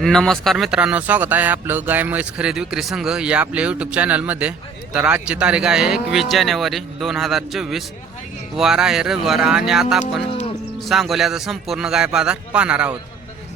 नमस्कार मित्रांनो स्वागत आहे आपलं गाय म्हैस खरेदी विक्री संघ या आपल्या यूट्यूब चॅनलमध्ये तर आजची तारीख आहे एकवीस जानेवारी दोन हजार चोवीस. वार आहे रविवार आणि आता आपण सांगोल्याचा संपूर्ण गाय बाजार पाहणार आहोत.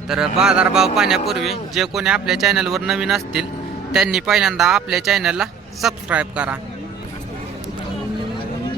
तर बाजारभाव पाहण्यापूर्वी जे कोणी आपल्या चॅनलवर नवीन असतील त्यांनी पहिल्यांदा आपल्या चॅनलला सबस्क्राईब करा.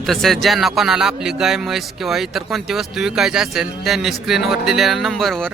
तसेच ज्यांना कोणाला आपली गाय म्हैस किंवा इतर कोणती वस्तू विकायची असेल त्यांनी स्क्रीनवर दिलेल्या नंबरवर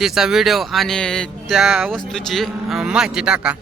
तिचा व्हिडिओ आणि त्या वस्तूची माहिती टाका.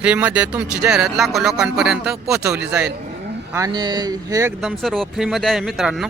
फ्रीमध्ये तुमची जाहिरात लाखो लोकांपर्यंत पोहोचवली जाईल. आणि हे एकदम सर्व फ्रीमध्ये आहे मित्रांनो.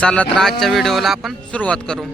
चला तर आजच्या व्हिडिओला आपण सुरुवात करू.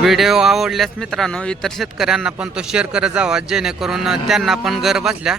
व्हिडिओ आवडल्यास मित्रांनो इतर शेतकऱ्यांना पण तो शेअर करत जावा जेणेकरून त्यांना पण घर बसल्या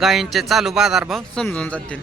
गायींचे चालू बाजारभाव समजून जातील.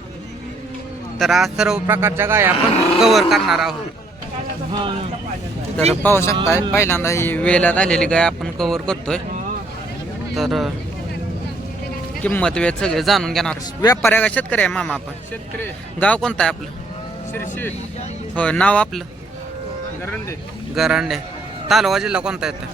तर आज सर्व प्रकारच्या गाय आपण कव्हर करणार आहोत. तर पाहू शकताय पहिल्यांदा ही वेलात आलेली गाय आपण कव्हर करतोय. तर किंमत वेळ सगळे जाणून घेणार. व्यापारी का शेतकरी आहे मामा आपण? शेतकरी. गाव कोणतं आहे आपलं? होय नाव आपलं? गरंडे. गरांडे. तालुका जिल्हा कोणता येतं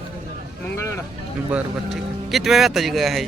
मंगळवेढा. बरं बरं ठीक आहे. किती वेळ व्याताची गाय आहे?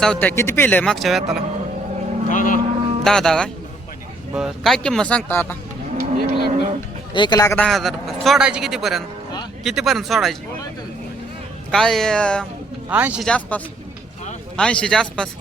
चौथ्या. किती पिलं आहे मागच्या व्याताला दहा दहा काय? बरं काय किंमत सांगता आता? एक लाख दहा हजार सोडायची कितीपर्यंत? कितीपर्यंत सोडायची. काय ऐंशीच्या आसपास? ऐंशीच्या आसपास?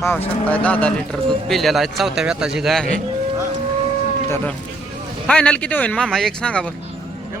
पाहू शकताय दहा दहा लिटर दूध पिलेलं आहे. चौथ्या व्याताची गाय आहे. तर फायनल किती होईल मामा? एक सांगा बरं. हे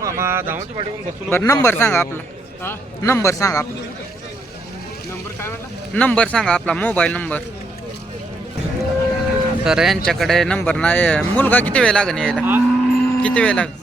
बरं नंबर सांगा आपला? नंबर सांगा आपला. नंबर सांगा आपला मोबाईल नंबर तर यांच्याकडे नंबर नाही मुलगा किती वेळ लागेल यायला? किती वेळ लागेल?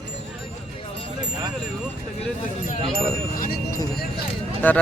तर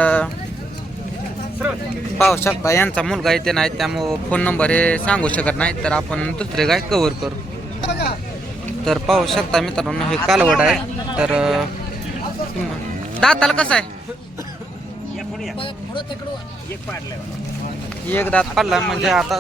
पाहू शकता यांचा मुलगा इथे नाही त्यामुळं फोन नंबर हे सांगू शकत नाही. तर आपण दुसरे गाय कव्हर करू? तर पाहू शकता मित्रांनो हे कालवड आहे. तर दाताला कसं आहे? एक दात पडला म्हणजे आता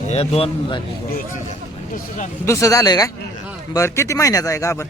हे दोन झाली. दुसरं झालंय काय? बर किती महिन्याचा आहे गाभण?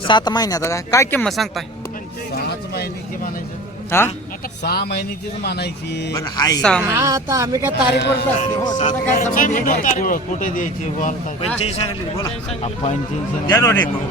सात महिन्याचा काय? काय किंमत सांगताय? सहाच महिन्याची म्हणायची. हा? सहा महिन्याचीच म्हणायची. सहा महिने. आता आम्ही काय तारीखवर असते हो. कु- कुठे द्यायची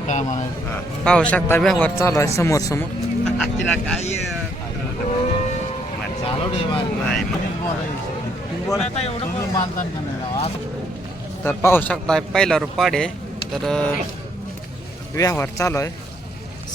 काय म्हणायचं? पाहू शकता व्यवहार चालू आहे समोर समोर. चालू दे तर पाहू शकता पहिला रुपाडे तर अं, व्यवहार चालू आहे.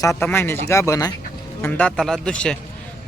सात महिन्याची गाभण आहे आणि दाताला दुसरे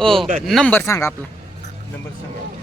ओ नंबर सांगा आपला.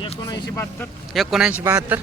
एकोणऐंशी बहात्तर. एकोणऐंशी बहात्तर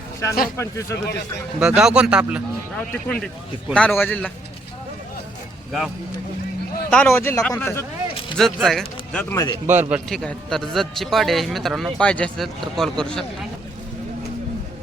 गाव कोणतं आपलं? गाव तिकुंडी तालुका जिल्हा. गाव तालुका जिल्हा कोणता आहे? जतचा आहे का? जत मध्ये बरं बरं ठीक आहे. तर जतची पाडी आहे मित्रांनो पाहिजे असेल तर कॉल करू शकता.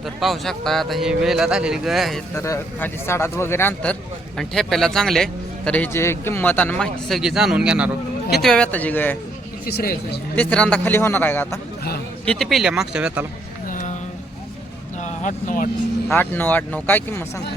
तर पाहू शकता आता ही वेळेला झालेली गाय आहे तर खाली साडात वगैरे अंतर आणि ठेप्याला चांगले तर ह्याची किंमत आणि माहिती सगळी जाणून घेणार आहोत. किती वेळ व्यताची गाय आहे? तिसरे. तिसऱ्यांदा खाली होणार आहे का आता? हा. किती पिल्या मागच्या व्यताला? अं, आठ नऊ आठ. आठ नऊ आठ नऊ. काय किंमत सांगता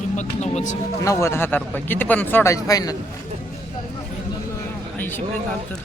किंमत नव्वद नव्वद हजार रुपये. कितीपर्यंत सोडायची फायनल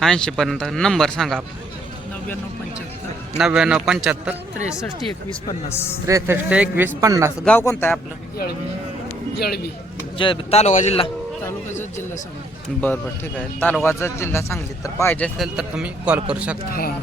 ऐंशी पर्यंत नंबर सांगा. आपला. नव्याण्णव पंच्याहत्तर. नव्याण्णव पंच्याहत्तर. त्रेसष्ट एकवीस पन्नास. त्रेसष्ट एकवीस पन्नास. गाव कोणतं आहे आपलं? जळवी जळवी जय तालुका जिल्हा? तालुक्याचा जिल्हा सांगा बरं बरं. ठीक आहे. तालुकाचा जिल्हा सांगली. तर पाहिजे असेल तर तुम्ही कॉल करू शकता. हा.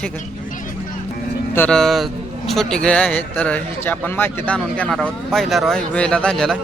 ठीक आहे. तर छोटी गाय आहे. तर हिची आपण माहिती जाणून घेणार आहोत. पहिला रो आहे वेळेला झालेला.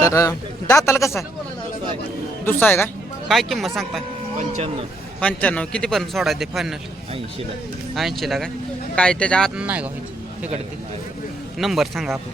तर दाताला कसं आहे? दुसरा आहे काय काय किंमत सांगताय? पंच्याण्णव. पंच्याण्णव. कितीपर्यंत सोडायचे फायनल ऐंशीला. ऐंशीला काय? काय त्याच्या आत नाही का व्हायचं? तिकडे ते. नंबर सांगा आपण.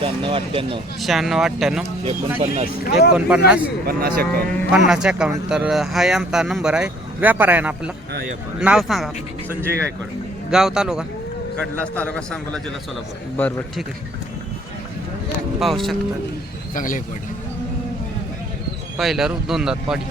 शहाण्णव अठ्ठ्याण्णव. शहाण्णव अठ्ठ्याण्णव. एकोणपन्नास. एकोणपन्नास? पन्नास एकावन्न. पन्नास अकाउंट तर हा आमचा नंबर आहे. व्यापार आहे ना आपला? हा या पण. नाव सांगा संजय गायकवाड. गाव तालुका? कडलास तालुका सांगोला जिल्हा सोलापूर. बरं बरं. ठीक आहे. पाहू शकता. चांगले पड. पहिला रूप दोन दात पाडी.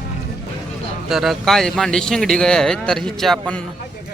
तर काळी मांडी शिंगडी गाय आहे तर हिची आपण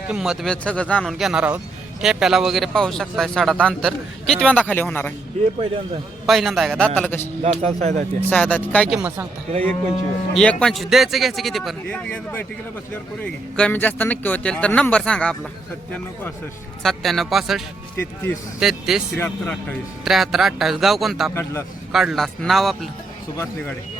किंमत वेळ सगळं जाणून घेणार आहोत. ठेप्याला वगैरे पाहू शकताय साडात अंतर. किती वेळा खाली होणार आहे? हे पहिल्यांदा पहिल्यांदा आहे का? दाताला कशी? दाताल सायदा ते सहा दाती काय किंमत सांगता? तिला एक पंचवीस. एक पंचवीस. द्यायचं घ्यायचं किती पण? एक घ्यायचं बैठकीला बसल्यावर करू घे. कमी जास्त नक्की होतील. तर नंबर सांगा आपला. सत्त्याण्णव पासष्ट. सत्त्याण्णव पासष्ट. तेहतीस. तेहतीस. त्र्याहत्तर अठ्ठावीस. त्र्याहत्तर अठ्ठावीस. गाव कोणतं काढलास काढलास नाव आपलं? सुभाष गाडी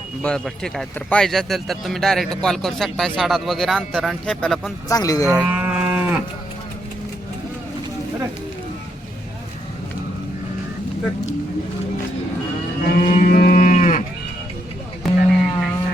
बरं बरं ठीक आहे. तर पाहिजे असेल तर तुम्ही डायरेक्ट कॉल करू शकताय. साडात वगैरे अंतर आणि ठेप्याला पण चांगली वेळ आहे.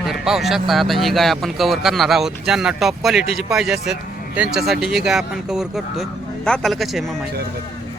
तर पाहू शकता आता ही गाय आपण कव्हर करणार आहोत. ज्यांना टॉप क्वालिटीची पाहिजे असेल त्यांच्यासाठी ही गाय आपण कव्हर करतोय. दाताला कसे आहे मामा?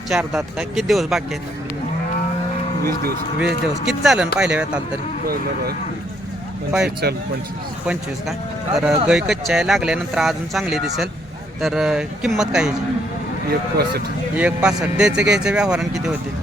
चार दात. काय? किती दिवस बाकी आहेत? वीस दिवस. वीस दिवस. किती चालन पहिल्या वेळात तरी? चल पंचवीस. पंचवीस का? तर गाय कच्ची आहे लागल्यानंतर अजून चांगली दिसेल. तर किंमत काय याची? एक पासष्ट. एक पासष्ट. द्यायचं घ्यायचं व्यवहारानं किती होते?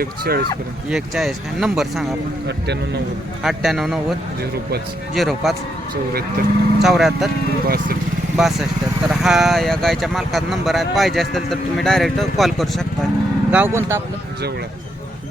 एक चाळीस पर्यंत. एक चाळीस काय नंबर सांगा आपण. अठ्ठ्याण्णव नव्वद. अठ्ठ्याण्णव नव्वद. झिरो पाच. झिरो पाच. चौऱ्याहत्तर. चौऱ्याहत्तर. बासष्ट. बासष्ट. तर हा या गायच्या मालकाचा नंबर आहे. पाहिजे असेल तर तुम्ही डायरेक्ट कॉल करू शकता. गाव कोणतं आपलं? जवळा.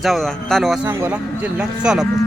जाऊला तालुका सांगोला जिल्हा सोलापूर.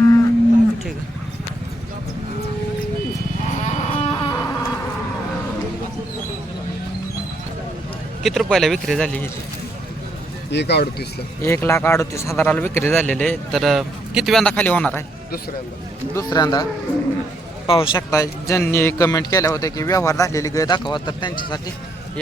ठीक आहे. किती रुपयाला विक्री झाली ह्याची एक अडतीसला. एक लाख अडतीस हजाराला विक्री झालेली आहे. तर किती वेळा खाली होणार आहे? दुसऱ्यांदा. दुसऱ्यांदा? पाहू शकता ज्यांनी कमेंट केल्या होत्या की व्यवहार झालेली गाय दाखवा तर त्यांच्यासाठी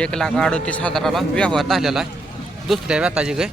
एक लाख अडतीस हजाराला व्यवहार झालेला आहे. दुसऱ्या व्यताची गाय.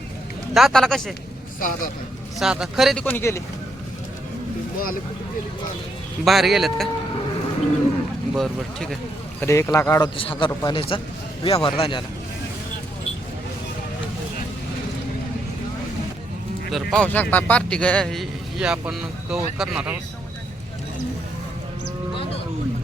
दाताला कसे? सहा दात खरेदी कोणी केली? कुठे गेली? बाहेर गेलेत का? बरं बरं. ठीक आहे. तर एक लाख अडतीस हजार रुपयाला ह्याचा व्यवहार झालेला तर पाहू शकता पार्टी काय ही ही आपण कव्हर करणार आहोत.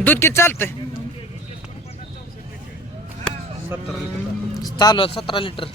दूध किती चालतंय? चालू सतरा लिटर.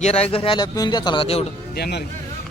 गिराय घरी आल्या पिऊन देताल का तेवढं? देणार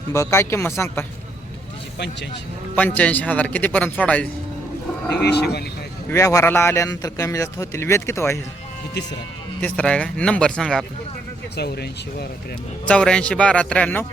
बरं काय किंमत सांगता पंच्याऐंशी. पंच्याऐंशी हजार. कितीपर्यंत सोडायची? व्यवहाराला आल्यानंतर कमी जास्त होतील. वेद किती हे तिसरा. तिसरा आहे का? नंबर सांगा आपण. चौऱ्याऐंशी बारा त्र्याण्णव. चौऱ्याऐंशी बारा त्र्याण्णव.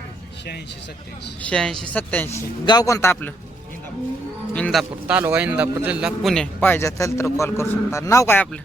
शहाऐंशी सत्याऐंशी शहाऐंशी सत्याऐंशी गाव कोणतं आपलं? इंदापूर. तालुका इंदापूर जिल्हा पुणे. पाहिजे असेल तर कॉल करू शकता. नाव काय आपलं?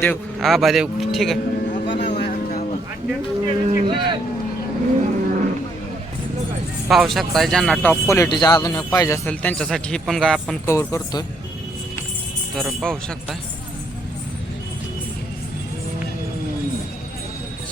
देव आबा देव ठीक आहे. पाहू शकता ज्यांना टॉप क्वालिटीच्या अजून एक पाहिजे असेल त्यांच्यासाठी ही पण गाय आपण कव्हर करतोय. तर पाहू शकता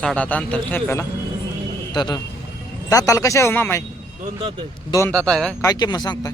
साडात अंतर ठेप्याला तर दाताला कसे आहे हो मामाई? दोन दात आहे दोन दात आहे का? काय किंमत सांगताय?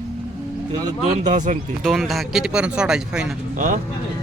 त्याला दोन दहा सांगते. दोन दहा. कितीपर्यंत सोडायची फायनल हा?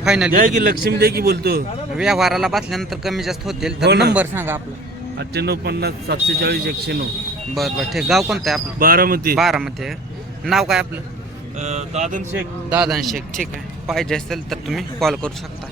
फायनल द्या की लक्ष्मी द्या की बोलतो. व्यवहाराला बसल्यानंतर कमी जास्त होतील हो तर ना. नंबर सांगा आपला. अठ्ठ्याण्णव पन्नास सातशे चाळीस एकशे नऊ बर बर. ठीक गाव कोणतं आहे आपलं? बारामती. बारामध्ये आहे. नाव काय आपलं? अं, दादन शेख. दादा शेख. ठीक आहे. पाहिजे असेल तर तुम्ही कॉल करू शकता.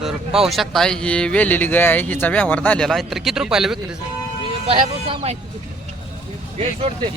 तर पाहू शकता ही वेलेली गाय आहे हिचा व्यवहार झालेला आहे. तर किती रुपयाला विक्री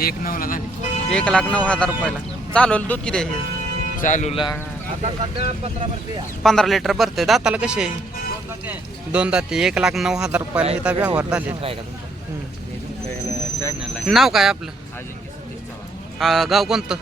एक नऊला झाली. एक लाख नऊ हजार रुपयाला. चालू दूध किती आहे? चालूला. पंधरा लिटर भरते दाताला कसे आहे? दोन दाते. एक लाख नऊ हजार रुपयाला हिचा व्यवहार झालेला हम्म. नाव काय आपलं? गाव कोणतं?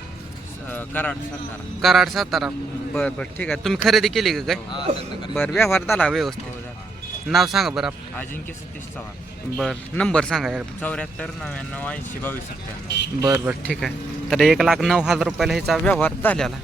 कराड सातारा. कराड सातारा. बर बर ठीक आहे. तुम्ही खरेदी केली का काय? बर व्यवहार झाला व्यवस्थित. नाव सांगा बरं आपलं अजिंक्य सतीश चव्हाण. बर नंबर सांगा एकदा. चौऱ्याहत्तर नव्याण्णव ऐंशी बावीस सत्त्याण्णव. बर बर ठीक आहे. तर एक लाख नऊ हजार रुपयाला ह्याचा व्यवहार झालेला.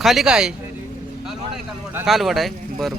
खाली काय? कालवड आहे. बर.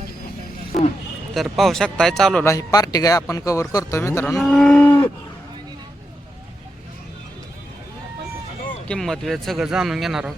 तर पाहू शकताय चालू ही पार्टी काय आपण कव्हर करतोय मित्रांनो. किंमत वेळ सगळं जाणून घेणार आहोत.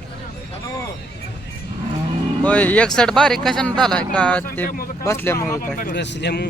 होय एक साईड बारीक कशाने झालाय का ते बसल्यामुळे काय? बसल्यामुळे.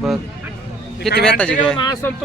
बघ किती वेताची काय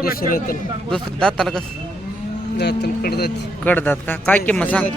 दुसरं दाताला कस? कडदात का? काय किंमत सांग?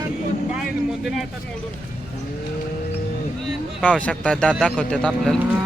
पाहू शकता दात दाखवतात आपल्याला.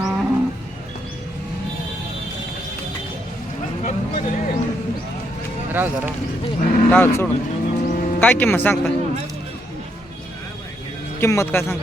राहू राहू दे, सोडून काय किंमत सांगता? किंमत काय सांग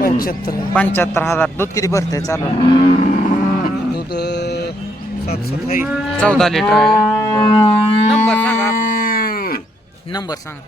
पंच्याहत्तर. पंच्याहत्तर हजार. दूध किती भरतंय? चालू दूध सात सात आहे. चौदा लिटर आहे. नंबर सांगा. नंबर सांगा.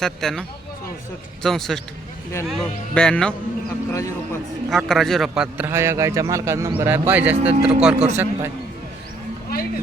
सत्त्याण्णव. चौसष्ट. चौसष्ट. ब्याण्णव. ब्याण्णव. अकरा झिरो पाच. अकरा झिरो पाच. तर हा या गायच्या मालकाचा नंबर आहे. पाहिजे असेल तर कॉल करू शकताय.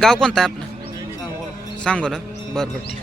गाव कोणतं आहे आपलं? सांगोला. बरं बरं ठीक.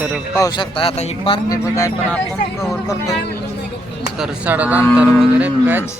तर पाहू शकता आता ही पार्टी बघ आहे पण आपण कव्हर करतोय तर सडा अंतर वगैरे पॅच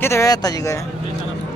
किती वेळ येताची गाय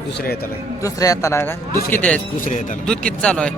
दुसऱ्या येताला. दुसऱ्या येताला आहे का? दूध किती आहे? दुसऱ्या येताला. दूध किती चालू आहे?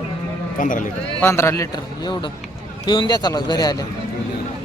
पंधरा लिटर. पंधरा लिटर. एवढं. पिऊन द्या चालू घरी आल्या.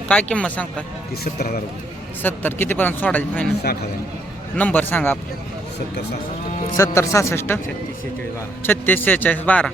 काय किंमत सांगता? ती सत्तर हजार रुपये. सत्तर. कितीपर्यंत सोडायची फायनल साठ हजार. नंबर सांगा. आपला सत्तर सात सत्तर सहासष्ट? छत्तीस शेहेचाळीस बारा. छत्तीस सेहेचाळीस बारा.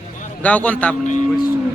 गाव कोणता आपलं?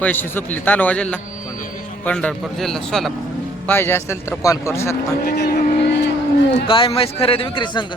पैसे सुपली. तालुका जिल्हा? पंढरपूर. जिल्हा. सोलापूर. पाहिजे असेल तर कॉल करू शकता. गाय म्हैस खरेदी विक्री संघ.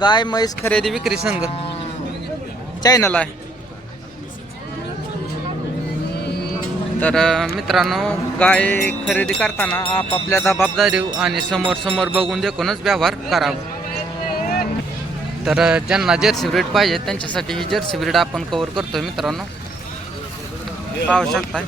गाय म्हैस खरेदी विक्री संघ. चॅनल आहे. तर अं, मित्रांनो गाय खरेदी करताना आपापल्या जबाबदारी आणि समोर समोर बघून देखूनच व्यवहार करावा. तर ज्यांना जर्सी ब्रीड पाहिजे त्यांच्यासाठी ही जर्सी ब्रीड आपण कव्हर करतोय मित्रांनो. पाहू शकता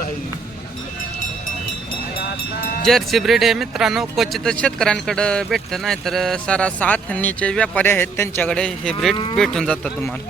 जर्सी ब्रीड हे मित्रांनो क्वचितच शेतकऱ्यांकडे भेटतं नाही तर सारा सात नीचे व्यापारी आहेत त्यांच्याकडे हे ब्रीड भेटून जातं तुम्हाला.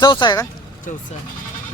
चौसा आहे का? चौसा.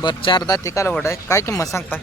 बरं चार दाती कालवड आहे. काय किंमत सांगताय?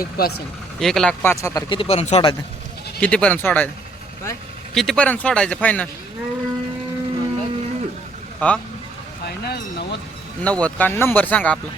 एक पासून. एक लाख पाच हजार. कितीपर्यंत सोडायचं? कितीपर्यंत सोडायचं? काय? कितीपर्यंत सोडायचं फायनल हा? फायनल नव्वद. नव्वद. का? नंबर सांगा आपला.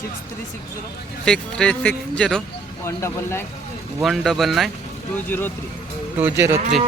Six three six zero six three six zero one double nine one double nine two zero three two zero three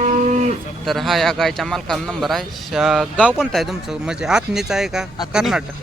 तर हा या गायच्या मालकाचा नंबर आहे. गाव कोणतं आहे तुमचं? म्हणजे आतनीचं आहे का? कर्नाटक.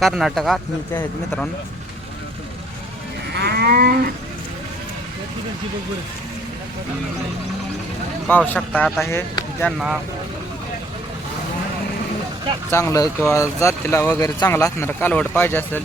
कर्नाटक आतनीचे आहेत मित्रांनो. पाहू शकता आता हे ज्यांना चांगलं किंवा जातीला वगैरे चांगलं असणारं कालवड पाहिजे असेल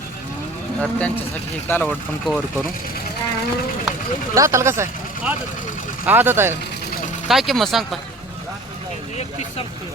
तर त्यांच्यासाठी ही कालवड पण कव्हर करू. दाताल कसं आहे? आदत आहे. काय किंमत सांगता?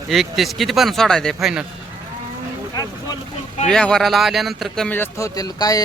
एकतीस किती पण सोडायचं फायनल व्यवहाराला आल्यानंतर कमी जास्त होतील. काय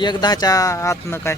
एक दहाच्या आतनं काय?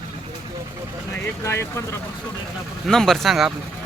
नंबर सांगा आपला.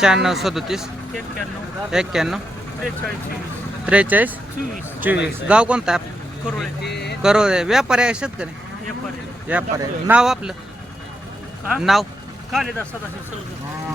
शहाण्णव सदोतीस. एक्क्याण्णव. त्रेचाळीस. चोवीस. गाव कोणतं? आहे? करोळे. व्यापारी आहे शेतकरी? व्यापारी. आहे नाव आपलं? नाव?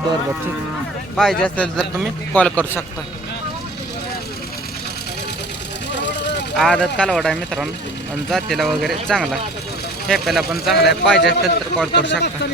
बरं बरं. ठीक. पाहिजे असेल तर तुम्ही कॉल करू शकता. आदत कालवड आहे मित्रांनो. आणि जातीला वगैरे चांगला. खेप्याला पण चांगला आहे. पाहिजे असेल तर कॉल करू शकता.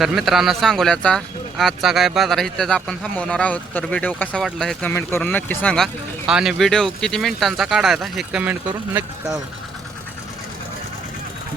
तर मित्रांनो सांगोल्याचा आजचा काय बाजार इथेच आपण थांबवणार आहोत. तर व्हिडिओ कसा वाटला हे कमेंट करून नक्की सांगा. आणि व्हिडिओ किती मिनिटांचा काढायचा हे कमेंट करून नक्की कळवा.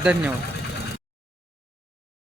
धन्यवाद.